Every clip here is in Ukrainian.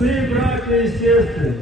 Отцы, братья и сестры,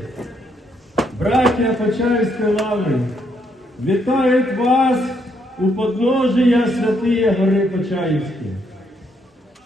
братья Почаївської лаври, вітають вас у подножія Святої Гори Почаївські.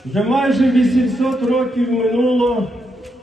Вже майже 800 років минуло,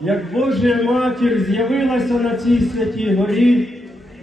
як Божа Матір з'явилася на цій святій горі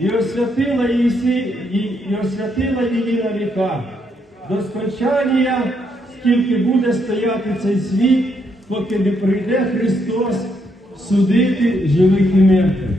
і освятила її, і- і освятила її на віка. До скончання, скільки буде стояти цей світ, поки не прийде Христос судити живих і мертвих.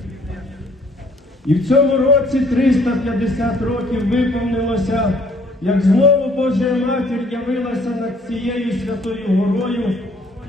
І в цьому році 350 років виповнилося, як знову Божа Матір явилася над цією святою горою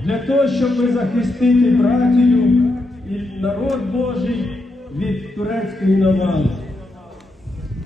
для того, щоб захистити братію і народ Божий від турецької навали.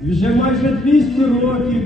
Вже майже 200 років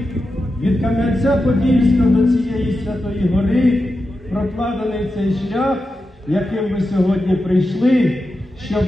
від Кам'янця Подільського до цієї святої гори прокладений цей шлях, яким ви сьогодні прийшли, щоб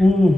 у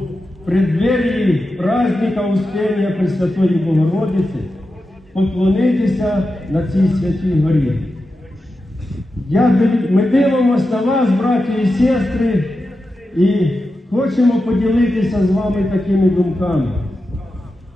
преддверії праздника Успіння Пресвятої Богородиці поклонитися на цій святій горі. Ми дивимося на вас, браті і сестри, і хочемо поділитися з вами такими думками,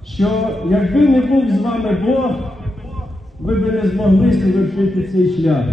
що якби не був з вами Бог, ви би не змогли совершити цей шлях.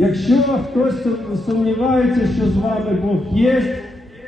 Якщо хтось сумнівається, що з вами Бог є,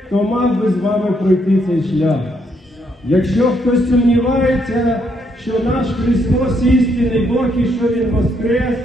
то мав би з вами пройти цей шлях. Якщо хтось сумнівається, що наш Христос істинний Бог і що Він воскрес,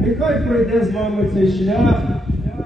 нехай пройде з вами цей шлях,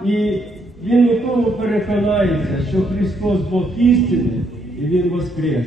і він у тому переконається, що Христос Бог істинний і Він воскрес.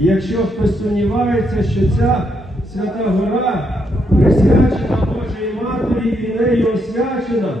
І якщо хтось сумнівається, що ця свята гора присвячена Божій Матері і нею освячена,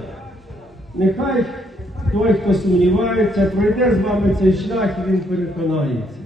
нехай той, хто сумнівається, пройде з вами цей шлях і він переконається.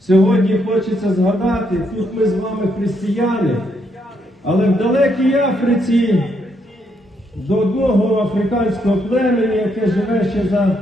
Сьогодні хочеться згадати, тут ми з вами християни, але в далекій Африці до одного африканського племені, яке живе ще за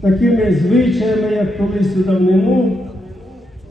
такими звичаями, як колись у давнину,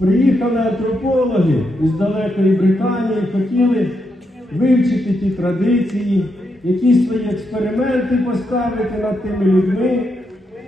приїхали антропологи із далекої Британії, хотіли вивчити ті традиції, якісь свої експерименти поставити над тими людьми.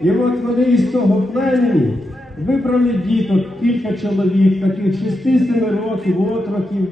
І от вони із того племені вибрали діток, кілька чоловік, таких 6-7 років, отроків.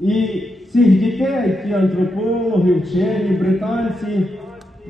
І цих дітей, ті антропологи, вчені, британці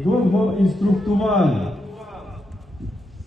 довго інструктували.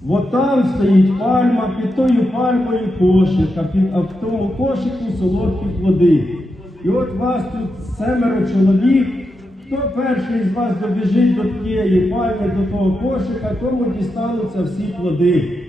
От там стоїть пальма, під тою пальмою кошик, а, під, а в тому кошику солодкі плоди. І от вас тут семеро чоловік. Хто перший з вас добіжить до тієї пальми, до того кошика, тому дістануться всі плоди.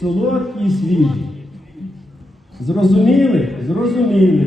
Солодкі і свіжі. Зрозуміли? Зрозуміли.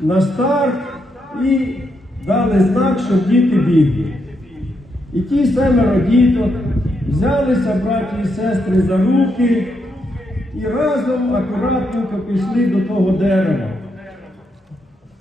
На старт і дали знак, щоб діти бігли. І ті семеро діток взялися браті і сестри за руки і разом акуратненько пішли до того дерева.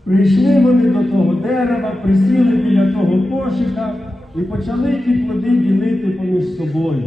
Прийшли вони до того дерева, присіли біля того кошика і почали ті плоди ділити поміж собою.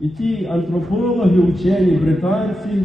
І ті антропологи, учені британці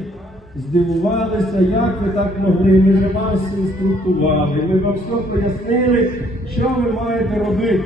здивувалися, як ви так могли, ми вас інструктували, ми вам все пояснили, що ви маєте робити.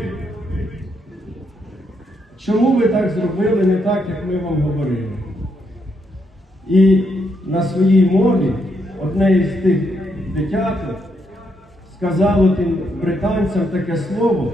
Чому ви так зробили не так, як ми вам говорили? І на своїй мові одне із тих дитяток сказало тим британцям таке слово,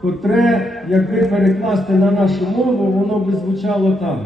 котре, якби перекласти на нашу мову, воно би звучало так,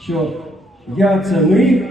що я це ми,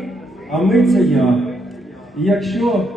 а ми це я. І якщо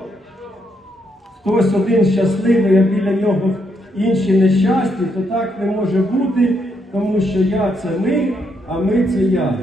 хтось один щасливий, а біля нього інші нещасті, то так не може бути, тому що я це ми, а ми це я.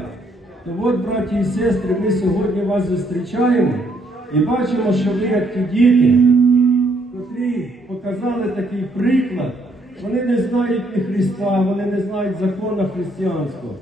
То от, браті і сестри, ми сьогодні вас зустрічаємо і бачимо, що ви як ті діти, котрі показали такий приклад, вони не знають ні Христа, вони не знають закона християнського.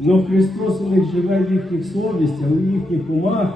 Но Христос у них живе в їхніх совістях, у їхніх умах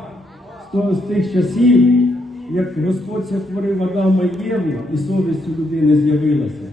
з того з тих часів, як Господь сотворив Адама і Єву, і совість у людини з'явилася.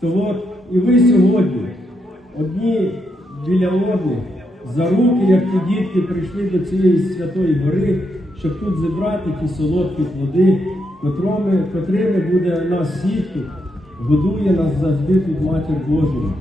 То от і ви сьогодні одні біля одних за руки, як ті дітки прийшли до цієї святої гори, щоб тут зібрати ті солодкі плоди, котрими, котрими буде нас всіх тут годує нас завжди тут Матір Божа.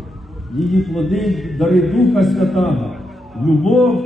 Її плоди, дари Духа Святого, любов,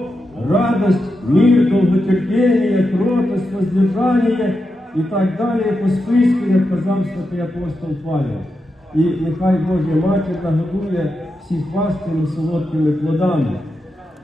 радость, мир, довготерпіння, кротость, воздержання і так далі по списку, як казав святий апостол Павел. І нехай Божа Матір нагодує всіх вас цими солодкими плодами.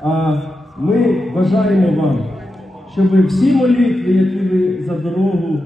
А ми бажаємо вам, щоб всі молитви, які ви за дорогу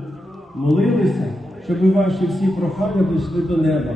молилися, щоб ваші всі прохання дійшли до неба,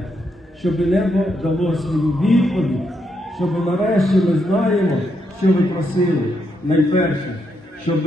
щоб небо дало свою відповідь, щоб нарешті ми знаємо, що ви просили найперше, щоб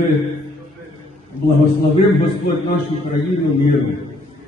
благословив Господь нашу країну миру,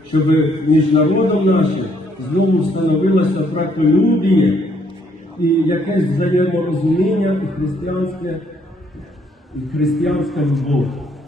щоб між народом нашим знову встановилося братолюбіє і якесь взаєморозуміння і християнське і християнська любов.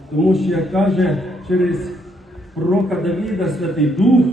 Тому що, як каже через пророка Давіда Святий Дух,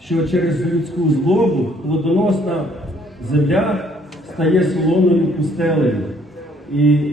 що через людську злобу плодоносна земля стає солоною пустелею. І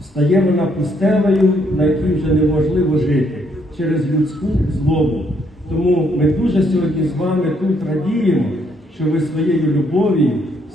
стає вона пустелею, на якій вже неможливо жити через людську злобу. Тому ми дуже сьогодні з вами тут радіємо, що ви своєю любов'ю,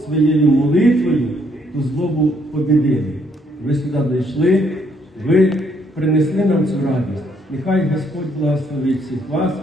своєю молитвою ту злобу побідили. Ви сюди дійшли, ви принесли нам цю радість. Нехай Господь благословить всіх вас.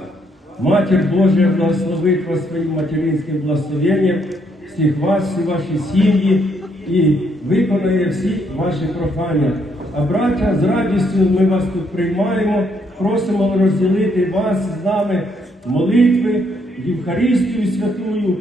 Матір Божа благословить вас своїм материнським благословенням, всіх вас, всі ваші сім'ї і виконає всі ваші прохання. А браття, з радістю ми вас тут приймаємо, просимо розділити вас з нами молитви, Євхаристію святую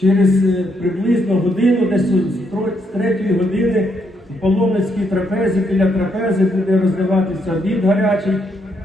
через е, приблизно годину, десь з третьої години в паломницькій трапезі, біля трапези буде роздаватися обід гарячий.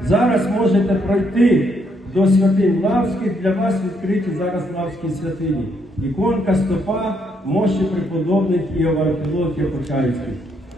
Зараз можете пройти до святинь Лавських, для вас відкриті зараз Лавські святині. Іконка, стопа, мощі преподобних і Аварфілохія Почаївських.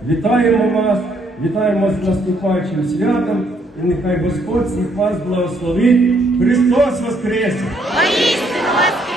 Вітаємо вас, вітаємо з наступаючим святом, і нехай Господь всіх вас благословить. Христос Воскресе! Воістину воскрес!